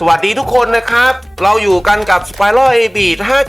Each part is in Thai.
สวัสดีทุกคนนะครับ เราอยู่กันกับ Spiral a b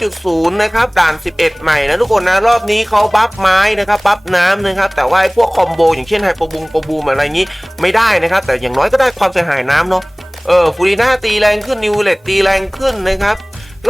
5.0 นะครับ ด่าน 11 ใหม่นะทุกคนนะ รอบนี้เขาบัฟไม้นะครับ บัฟน้ำนะครับ แต่ว่าไอ้พวกคอมโบอย่างเช่นไฮโปบุงโปบูมอะไรอย่างนี้ไม่ได้นะครับ แต่อย่างน้อยก็ได้ความเสียหายน้ำเนาะ เออฟูริน่าตีแรงขึ้น นิวเลตตีแรงขึ้นนะครับ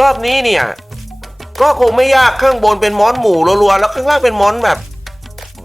รอบนี้เนี่ย ก็คงไม่ยากข้างบนเป็นมอนหมู่รัวๆ แล้วข้างล่างเป็นมอนแบบ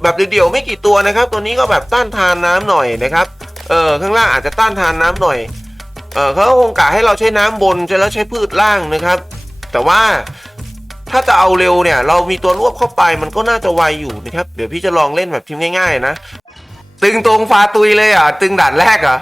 แบบเดี่ยวๆไม่กี่ตัวนะครับ ตัวนี้ก็แบบต้านทานน้ำหน่อยนะครับ เออข้างล่างอาจจะต้านทานน้ำหน่อย เขาคงกะให้เราใช้น้ำบนใช้แล้วใช้พืชล่างนะครับ แต่ว่าถ้าจะเอาเร็วเนี่ย เรามีตัวรวบเข้าไปมันก็น่าจะไวอยู่นะครับ เดี๋ยวพี่จะลองเล่นแบบทีมง่ายๆนะ ตึงตรงฟาตุยเลยอะ ตึงด่านแรกอะ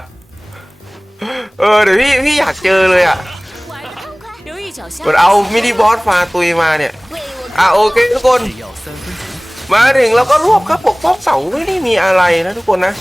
เออเดี๋ยวพี่พี่อยากเจอเลยอะเดเอามินิบอสฟาตุยมาเนี่ย อะโอเคทุกคน มาถึงแล้วก็รวบครับปกป้องเสาไม่ได้มีอะไรนะทุกคนนะ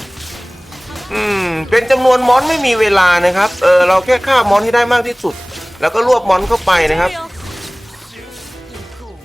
อืม เป็นจำนวนมอนไม่มีเวลานะครับ เออเราแค่ฆ่ามอนให้ได้มากที่สุด แล้วก็รวบมอนเข้าไปนะครับ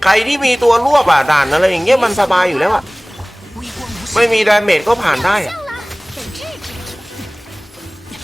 ใครที่มีตัวรวบอะด่านอะไรอย่างเงี้ยมันสบายอยู่แล้วอะ ไม่มีดาเมจก็ผ่านได้อะ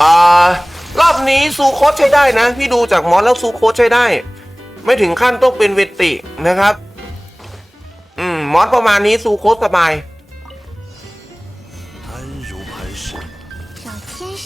อ่ารอบนี้ซูโคสใช้ได้นะ พี่ดูจากมอนแล้วซูโคสใช้ได้ ไม่ถึงขั้นต้องเป็นเวตินะครับ อืมมอนประมาณนี้ซูโคสสบาย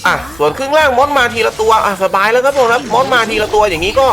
อะส่วนครึ่งล่างมอนมาทีละตัวอะสบายแล้วครับผมครับมอนมาทีละตัวอย่างนี้ก็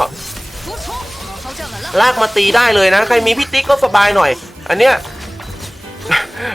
ลากมาตีได้เลยนะ ใครมีพี่ติ๊กก็สบายหน่อย อันเนี้ย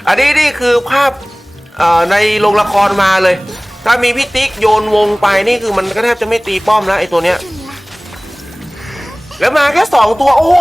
อันนี้นี่คือภาพในโรงละครมาเลย ถ้ามีพี่ติ๊กโยนวงไปนี่คือมันก็แทบจะไม่ตีป้อมแล้วไอตัวเนี้ยแล้วมาแค่สองตัว โอ้โห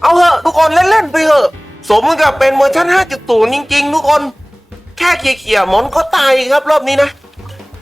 เอาเถอะทุกคนเล่นๆไปเถอะ สมกับเป็นเวอร์ชัน5.0 จริง ๆ ทุกคน แค่เขี่ยๆหมอนก็ตายครับรอบนี้นะ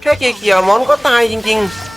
แค่เขี่ยๆหมอนก็ตายจริงๆ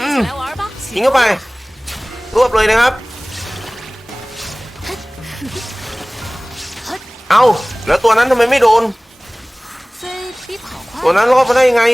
อืมยิงเข้าไป รวบเลยนะครับ เอาแล้วตัวนั้นทำไมไม่โดน ตัวนั้นรอดมาได้ยังไง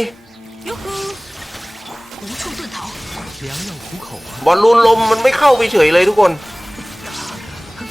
บอลลูนลมมันไม่เข้าไปเฉยเลยทุกคน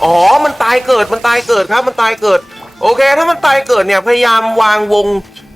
อ๋อ มันตายเกิด มันตายเกิดครับ มันตายเกิด โอเค ถ้ามันตายเกิดเนี่ย พยายามวางวง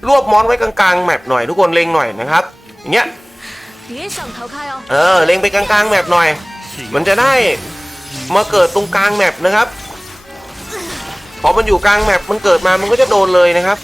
รวบมอนไว้กลางๆแมปหน่อยทุกคนเล็งหน่อยนะครับ อย่างเงี้ย เออ เล็งไปกลางๆแมปหน่อย มันจะได้มาเกิดตรงกลางแมปนะครับ พอมันอยู่กลางแมปมันเกิดมา มันก็จะโดนเลยนะครับ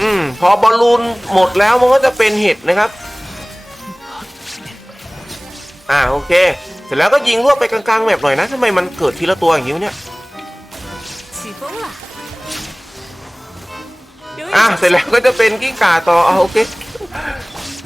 อืม พอบอลลูนหมดแล้วมันก็จะเป็นเห็ดนะครับ อ่าโอเค เสร็จแล้วก็ยิงรวบไปกลางๆแบบหน่อยนะทำไมมันเกิดทีละตัวอย่างนี้เนี่ยอ่าเสร็จแล้วก็จะเป็นกิ้งก่าต่ออ่าโอเค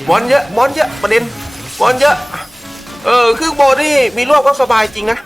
บอลเยอะบอลเยอะประเด็นบอลเยอะ เออครึ่งโบนี่มีรวบก็สบายจริงนะ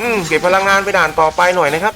อืมเก็บพลังงานไปด่านต่อไปหน่อยนะครับ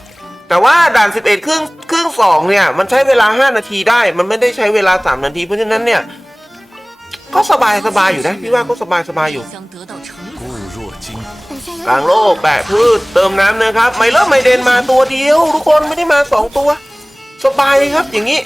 แต่ว่าด่าน 11 เครื่องเครื่องสองเนี่ย มันใช้เวลา 5 นาทีได้ มันไม่ได้ใช้เวลา 3 นาทีเพราะฉะนั้นเนี่ย ก็สบายสบายอยู่นะพี่ว่าก็สบายสบายอยู่กลางโลกแบะพืชเติมน้ำนะครับ ไม่เริ่มไม่เดนมาตัวเดียว ทุกคนไม่ได้มาสองตัว สบายครับอย่างนี้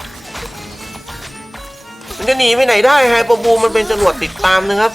มันจะหนีไปไหนได้ไฮปอบูมันเป็นจรวดติดตามนะครับ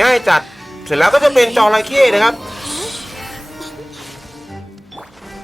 ง่ายจัดเสร็จแล้วก็จะเป็นจอระเข้นะครับ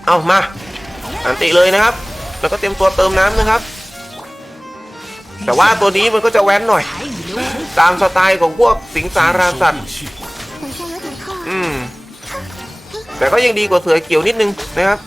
เอามาอันติเลยนะครับ แล้วก็เตรียมตัวเติมน้ำนะครับ แต่ว่าตัวนี้มันก็จะแว้นหน่อย ตามสไตล์ของพวกสิงสาราสัตว์อืมแต่ก็ยังดีกว่าเสือเกี่ยวนิดนึงนะครับ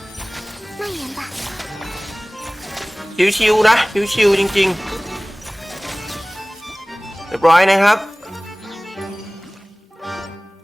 ชิวชิวนะชิวชิวจริงๆเรียบร้อยนะครับ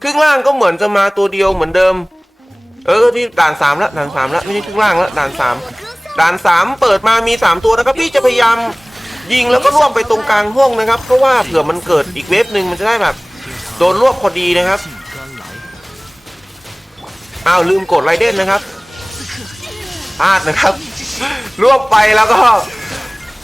ครึ่งล่างก็เหมือนจะมาตัวเดียวเหมือนเดิม เออที่ด่านสามละด่านสามละไม่ใช่ครึ่งล่างละด่านสามด่านสามเปิดมามีสามตัวนะครับพี่จะพยายาม ยิงแล้วก็ล่วงไปตรงกลางห้องนะครับ เพราะว่าเผื่อมันเกิดอีกเวฟหนึ่งมันจะได้แบบ โดนรวบพอดีนะครับอ้าวลืมกดไรเด้นนะครับพลาดนะครับรวบไปแล้วก็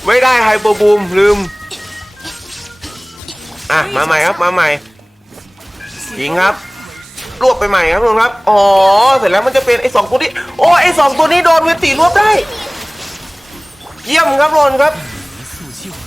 ไม่ได้ไฮเปอร์บูมลืม อะมาใหม่ครับมาใหม่ยิงครับรวบไปใหม่ครับทุกคนครับ อ๋อ เสร็จแล้วมันจะเป็นไอ้สองตัวนี้ โอ้ไอ้สองตัวนี้โดนเวทีรวบได้ เยี่ยมครับทุกคนครับ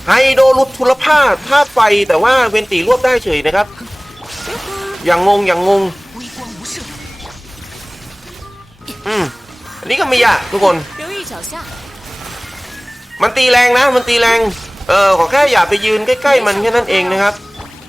ไฮโดรุดทุลภาธาตุไฟแต่ว่าเวนตีรวบได้เฉยนะครับ อย่างงงอย่างงงอืมอันนี้ก็ไม่ยากทุกคน มันตีแรงนะ มันตีแรง เออขอแค่อย่าไปยืนใกล้ๆมันแค่นั้นเองนะครับ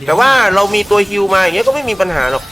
แต่ว่าเรามีตัวฮิวมาอย่างเงี้ยก็ไม่มีปัญหาหรอก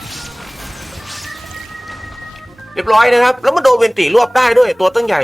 เรียบร้อยนะครับ แล้วมันโดนเวนตีรวบได้ด้วยตัวตั้งใหญ่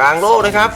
กลางโลกนะครับ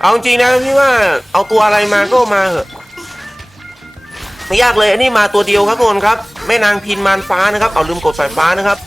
เอาจริงนะพี่ว่าเอาตัวอะไรมาก็มาเหอะไม่ยากเลยอันนี้มาตัวเดียวครับทุกคนครับแม่นางพินมานฟ้านะครับเอาลืมกดสายฟ้านะครับ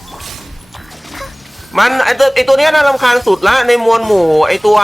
มันไอตัวไอตัวนี้น่ารำคาญสุดละในมวลหมู่ไอตัว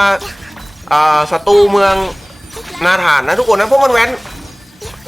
ศัตรูเมืองนาฐานนะทุกคนนะเพราะมันแว้น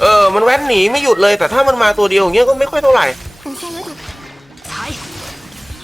เออมันแว้นหนีไม่หยุดเลยแต่ถ้ามันมาตัวเดียวอย่างเงี้ยก็ไม่ค่อยเท่าไหร่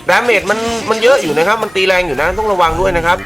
ดาเมจมันมันเยอะอยู่นะครับ มันตีแรงอยู่นะต้องระวังด้วยนะครับ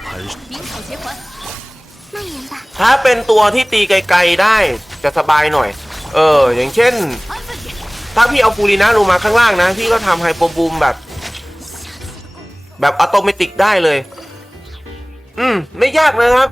ถ้าเป็นตัวที่ตีไกลๆได้จะสบายหน่อย เออ อย่างเช่น ถ้าพี่เอาปูรีนะลงมาข้างล่างนะ พี่ก็ทำไฮโปบูมแบบ แบบอัตโนมัติได้เลย อืม ไม่ยากนะครับ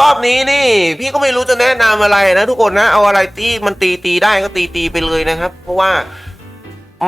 รอบนี้นี่ พี่ก็ไม่รู้จะแนะนำอะไรนะทุกคนนะ เอาอะไรตีมันตีตีได้ก็ตีตีไปเลยนะครับ เพราะว่า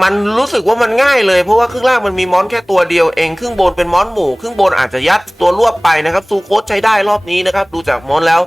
มันรู้สึกว่ามันง่ายเลยเพราะว่าครึ่งล่างมันมีมอนแค่ตัวเดียวเองครึ่งบนเป็นมอนหมู่ครึ่งบนอาจจะยัดตัวรวบไปนะครับซูโคสใช้ได้รอบนี้นะครับดูจากมอนแล้ว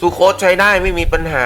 ซูโคสใช้ได้ไม่มีปัญหา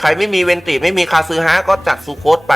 ใครไม่มีเวนติไม่มีคาซือฮะก็จัดซูโคสไป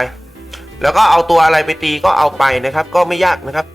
แล้วก็เอาตัวอะไรไปตีก็เอาไปนะครับ ก็ไม่ยากนะครับ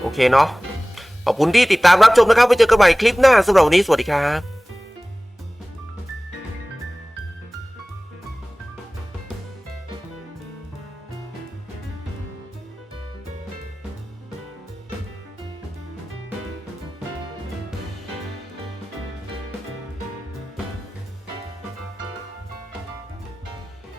โอเคเนาะขอบคุณที่ติดตามรับชมนะครับไว้เจอกันใหม่คลิปหน้าสำหรับวันนี้สวัสดีครับ